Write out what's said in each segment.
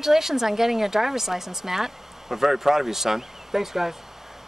congratulations on getting your driver's license, Matt. We're very proud of you, son. Thanks, guys.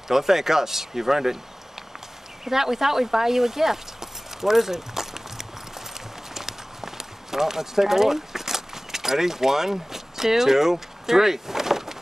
Don't thank us. You've earned it. For that, we thought we'd buy you a gift. What is it? Well, let's take Ready? a look. Ready? One, Two. two, three.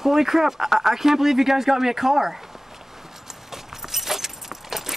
Holy crap! I, I can't believe you guys got me a car.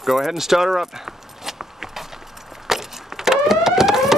Go ahead and start her up.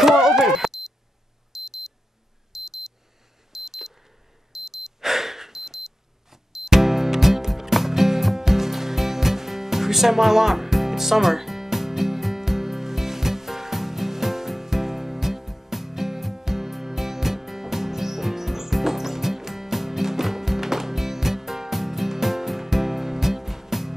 Come on, open. Set my alarm? It's summer.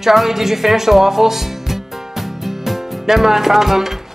Charlie, did you finish the waffles? Never mind, found them.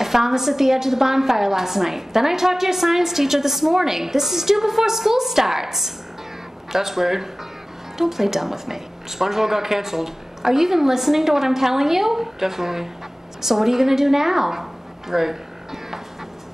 I found this at the edge of the bonfire last night. Then I talked to your science teacher this morning. This is due before school starts. That's weird. Don't play dumb with me. SpongeBob got canceled. Are you even listening to what I'm telling you? Definitely. So what are you gonna do now? Right.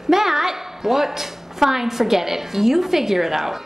Matt! What? Fine, forget it. You figure it out.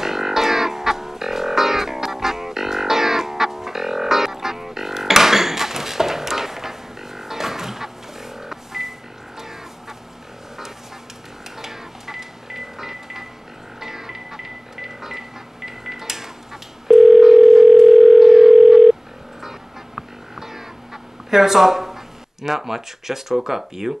Hey, what's up? Not much, just woke up. You?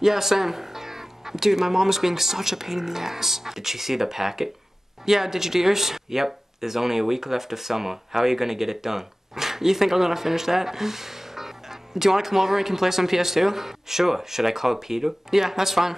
Yeah, Sam. Dude, my mom is being such a pain in the ass. Did she see the packet? Yeah, did you do yours? Yep, there's only a week left of summer. How are you gonna get it done? You think I'm gonna finish that? Do you wanna come over and can play some PS2? Sure, should I call Peter? Yeah, that's fine.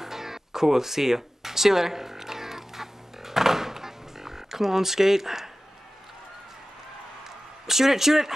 Cool, see ya. See you later. Come on, skate. Shoot it, shoot it!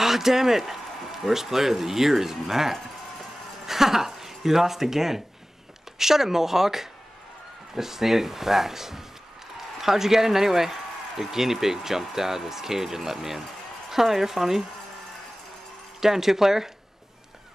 Ah, damn it! Worst player of the year is Matt. Haha, you lost again. Shut it, Mohawk. Just stating facts. How'd you get in anyway? The guinea pig jumped out of his cage and let me in. Huh, you're funny. Dan, two player?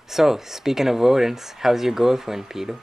So, speaking of rodents, how's your girlfriend, Peter?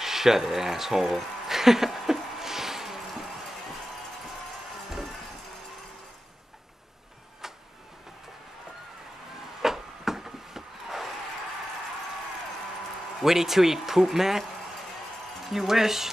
Shut it, asshole. Ready to eat poop, Matt? You wish.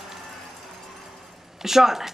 Shot.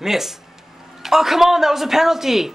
Miss. Oh, come on, that was a penalty!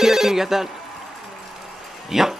Peter, can you get that? Yep.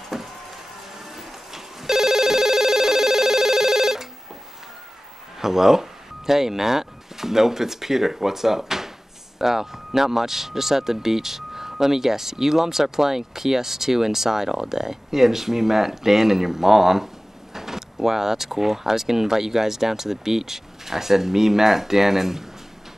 Hello? Hey, Matt. Nope, it's Peter. What's up? Oh, not much. Just at the beach. Let me guess. You lumps are playing PS2 inside all day. Yeah, just me, Matt, Dan, and your mom. Wow, that's cool. I was gonna invite you guys down to the beach. I said me, Matt, Dan, and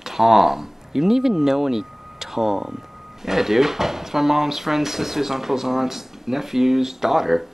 Tom. You didn't even know any Tom. Yeah, dude. It's my mom's friend's sister's uncle's aunt's nephew's daughter.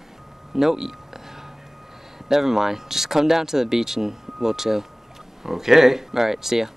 No, y- never mind. Just come down to the beach and we'll chill. Okay. All right, see ya.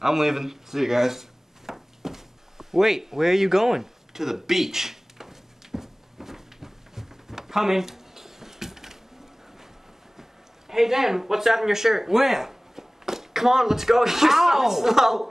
I'm leaving. See you guys. Wait, where are you going? To the beach. Coming. Hey, Dan, what's that in your shirt? Where? Come on, let's go. You're so slow.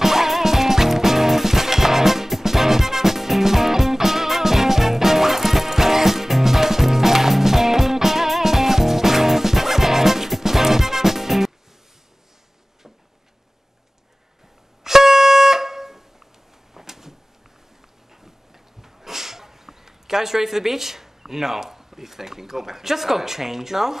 Guys ready for the beach? No. What are you thinking? Go back. Just go change. No?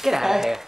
Get out of here.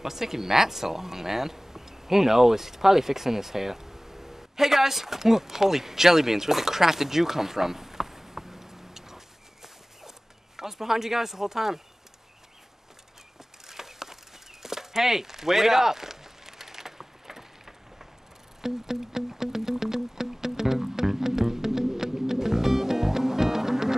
What's taking Matt so long, man? Who knows? He's probably fixing his hair. Hey guys! Holy jelly beans, where the crap did you come from? I was behind you guys the whole time. Hey, Wait wait, up. up.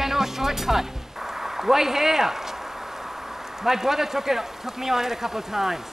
Think I know a shortcut. Right here. My brother took it took me on it a couple times.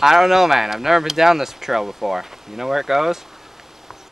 I don't know, man. I've never been down this trail before. You know where it goes?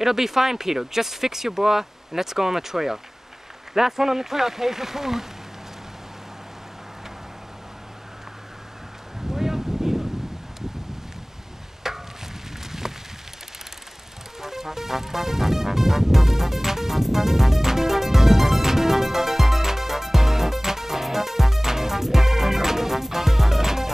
It'll be fine, Peter. Just fix your bra and let's go on the trail. Last one on the trail pays for food.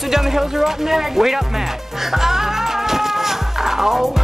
One down the hill's a rotten. Wait up, Matt. So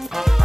we take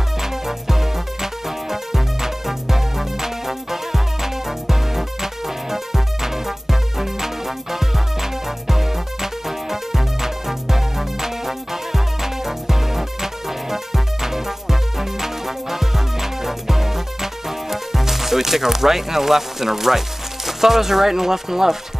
right and a left and a right. I thought it was a right and a left and a left.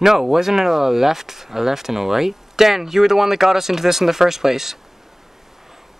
No, wasn't it a left, a left and a right? Dan, you were the one that got us into this in the first place.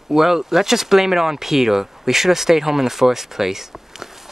Well, let's just blame it on Peter. We should have stayed home in the first place.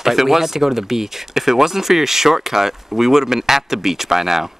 But it we was- had to go to the beach. If it wasn't for your shortcut, we would have been at the beach by now.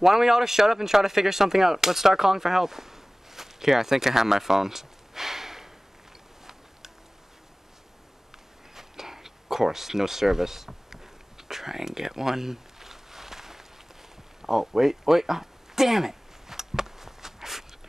Why don't we all just shut up and try to figure something out? Let's start calling for help. Here, I think I have my phone. Course, no service. Try and get one. Oh, wait, wait. Oh, damn it.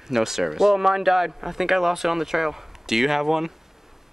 No service. Well, mine died. I think I lost it on the trail. Do you have one?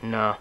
No.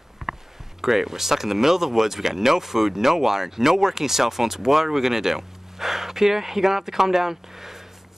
Great, we're stuck in the middle of the woods. We got no food, no water, no working cell phones. What are we gonna do? Peter, you're gonna have to calm down.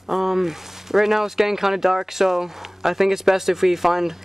Um, right now it's getting kind of dark, so I think it's best if we find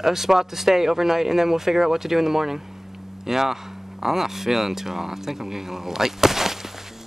a spot to stay overnight and then we'll figure out what to do in the morning. Yeah, I'm not feeling too well. I think I'm getting a little light.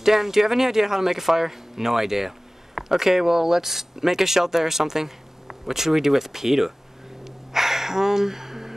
Dan, do you have any idea how to make a fire? No idea. Okay, well, let's make a shelter or something. What should we do with Peter? Um,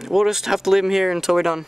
we'll just have to leave him here until we're done.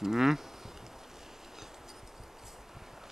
Hmm?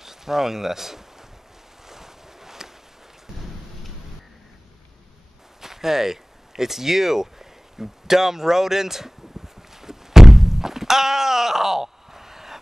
Just throwing this. Hey, it's you, you dumb rodent. Oh!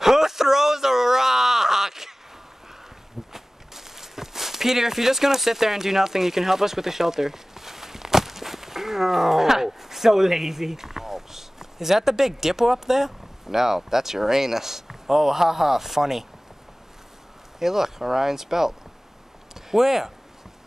Who throws a rock? Peter, if you're just gonna sit there and do nothing, you can help us with the shelter. Oh. so lazy. Is that the Big Dipper up there? No, that's Uranus. Oh, haha, funny. Hey, look, Orion's belt. Where?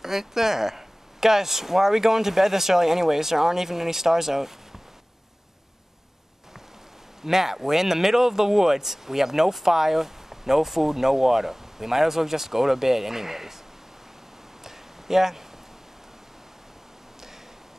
Right there. Guys, why are we going to bed this early anyways? There aren't even any stars out. Matt, we're in the middle of the woods. We have no fire, no food, no water. We might as well just go to bed anyways. Yeah.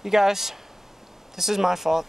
You guys, this is my fault.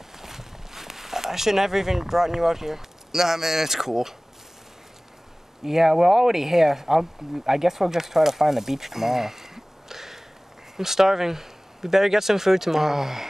I- I should never even brought you out here. Nah, man, it's cool. Yeah, we're already here. I'll, I guess we'll just try to find the beach tomorrow. I'm starving. We better get some food tomorrow. Ah.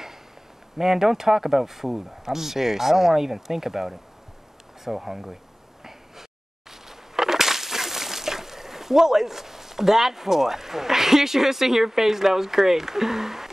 Man, don't talk about food. I'm, I don't want to even think about it. so hungry. What was that for? you should have seen your face. That was great.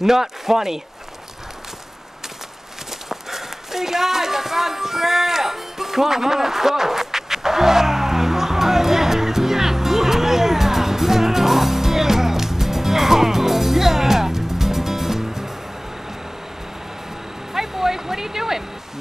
Not funny. Hey guys, I found the trail. Come on, come on, let's go.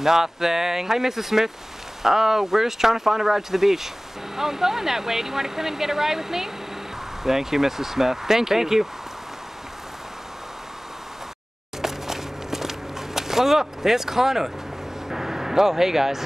Nothing. Hi, Mrs. Smith. Uh, we're just trying to find a ride to the beach. Oh, I'm going that way. Do you want to come and get a ride with me? Thank you, Mrs. Smith. Thank you. Thank you. Oh look, there's Conner. Oh, hey guys.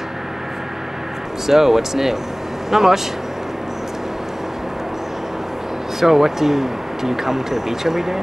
So, what's new? Not much. So what do you do? You come to the beach every day?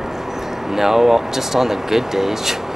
No, just on the good days.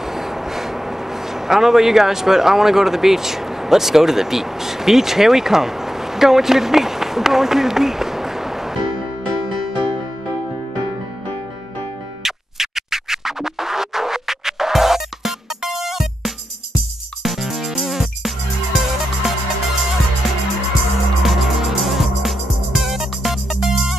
I don't know about you guys, but I want to go to the beach. Let's go to the beach. Beach, here we come. Going to the beach. We're going to the beach.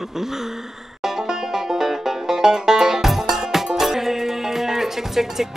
Tick, tick, tick.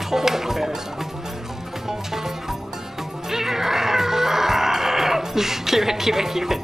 Total embarrassing. keep it, keep it, keep it.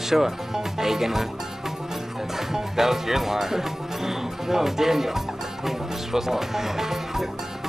Sure. Are you gonna? That was your line. No, Daniel. You're supposed to.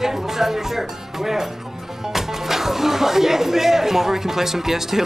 Daniel, what's on your shirt? Where? Come over, we can play some PS2.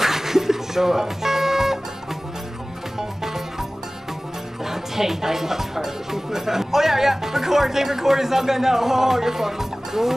Dang, I love oh yeah, yeah, record, take record, it's not gonna know. Oh, you're funny.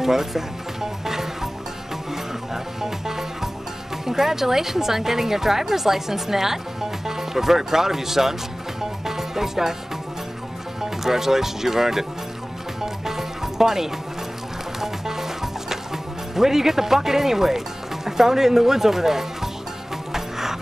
Product fan. Congratulations on getting your driver's license, Matt. We're very proud of you, son. Thanks, guys. Congratulations, you've earned it. Funny. Where do you get the bucket anyway? I found it in the woods over there.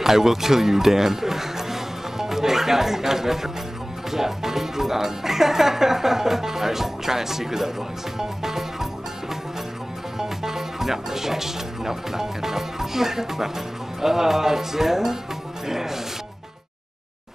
I will kill you, Dan. Hey, guys, guys, we. Yeah, what are you doing? Um, I was trying to see who that was. No, sh- sh- no, not no. no. Uh, Jim?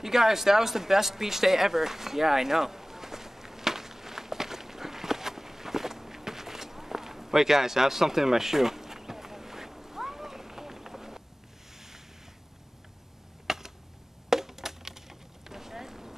You guys, that was the best beach day ever. Yeah, I know. Wait, guys, I have something in my shoe.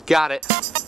Got it.